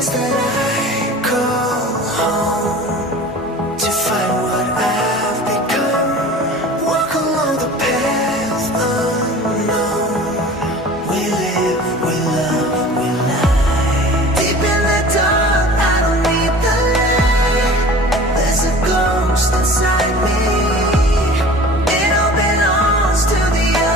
place that I call home.